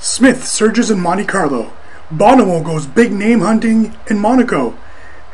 Smith surges in Monte Carlo. Bonomo goes big name hunting in Monaco.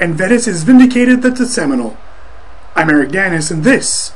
And Vedes is vindicated that the Seminole. I'm Eric Danis, and this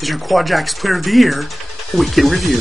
is your Quadjacks Player of the Year Week in Review.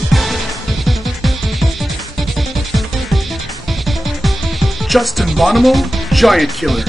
Justin Bonomo, Giant Killer.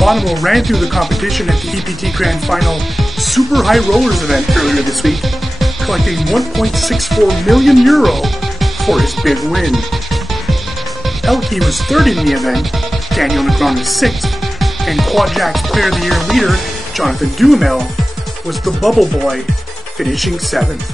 Bonomo ran through the competition at the EPT Grand Final Super High Rollers event earlier this week, collecting 1.64 million euro for his big win. Elke was third in the event, Daniel Negreanu was sixth, and Quadjacks Player of the Year leader, Jonathan Duhamel, was the Bubble Boy, finishing seventh.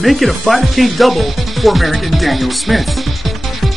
Make it a 5K double for American Daniel Smith.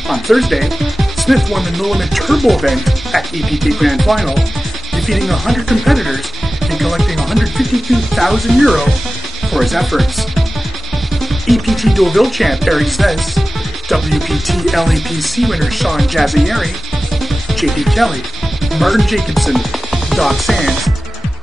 On Thursday, Smith won the Limit Turbo event at EPT Grand Final, defeating 100 competitors and collecting 152,000 euro for his efforts. EPT Deauville champ Eric Sves, WPT LAPC winner Sean Jazayeri, JP Kelly, Martin Jacobson, Doc Sands,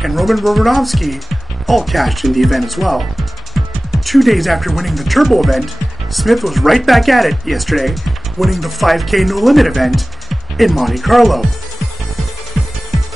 and Roman Romanovsky all cashed in the event as well. Two days after winning the Turbo event, Smith was right back at it yesterday, winning the 5K No Limit event in Monte Carlo.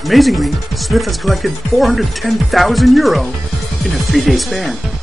Amazingly, Smith has collected 410,000 euro in a three day span.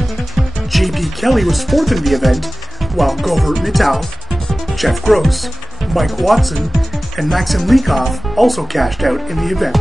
JP Kelly was fourth in the event, while Govert Metaal, Jeff Gross, Mike Watson, and Maxim Lykov also cashed out in the event.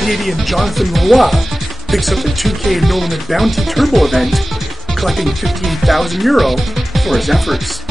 Canadian Jonathan Roy picks up the 2K No Limit Bounty Turbo event, collecting 15,000 euro for his efforts.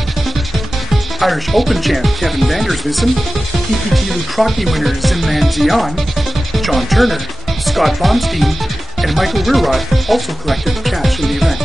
Irish Open champ Kevin Vandersmissen, EPT Loutraki winner Zinman Zion, John Turner, Scott Baumstein, and Michael Rearrod also collected cash in the event.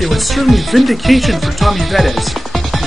It was certainly vindication for Tommy Vedes.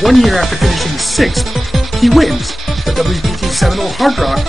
One year after finishing sixth, he wins the WPT Seminole Hard Rock,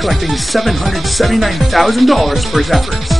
collecting $779,000 for his efforts.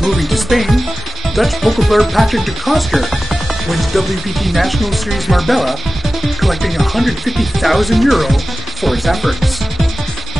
Moving to Spain, Dutch poker player Patrick de Koster wins WPT National Series Marbella, collecting 150,000 euro for his efforts.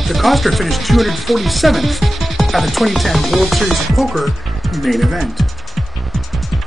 De Koster finished 247th at the 2010 World Series of Poker main event.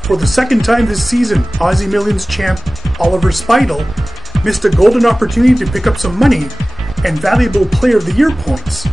For the second time this season, Aussie Millions champ Oliver Speidel missed a golden opportunity to pick up some money and valuable Player of the Year points.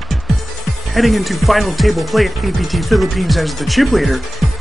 Heading into final table play at APT Philippines as the chip leader,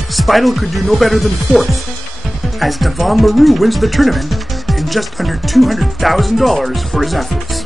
Speidel could do no better than fourth, as Devon LaRue wins the tournament in just under $200,000 for his efforts.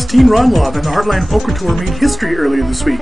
Steen Ronlov and the Heartland Poker Tour made history earlier this week.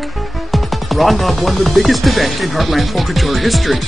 Ronlov won the biggest event in Heartland Poker Tour history.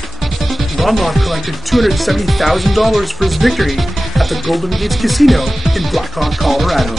Ronlov collected $270,000 for his victory at the Golden Gates Casino in Blackhawk, Colorado.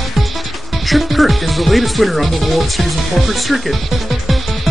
Trip Kirk is the latest winner on the World Series of Poker circuit.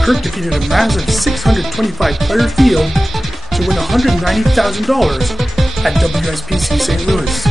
Kirk defeated a massive 625 player field to win $190,000 at WSPC St. Louis.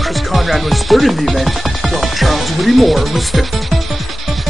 Chris Conrad was third in the event, while Charles Woody Moore was fifth.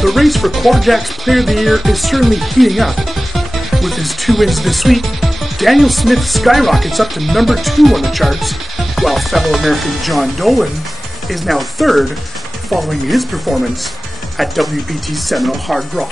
The race for Quadjacks Player of the Year is certainly heating up. With his two wins this week, Daniel Smith skyrockets up to number two on the charts, while fellow American John Dolan is now third following his performance at WPT Seminole Hard Rock.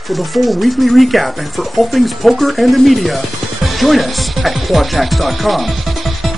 For the full weekly recap and for all things poker and the media, join us at quadjacks.com.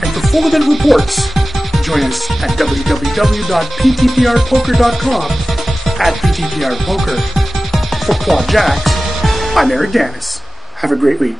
And for full event reports, join us at www.ptprpoker.com at ptprpoker. For Quad Jacks, I'm Eric Danis. Have a great week.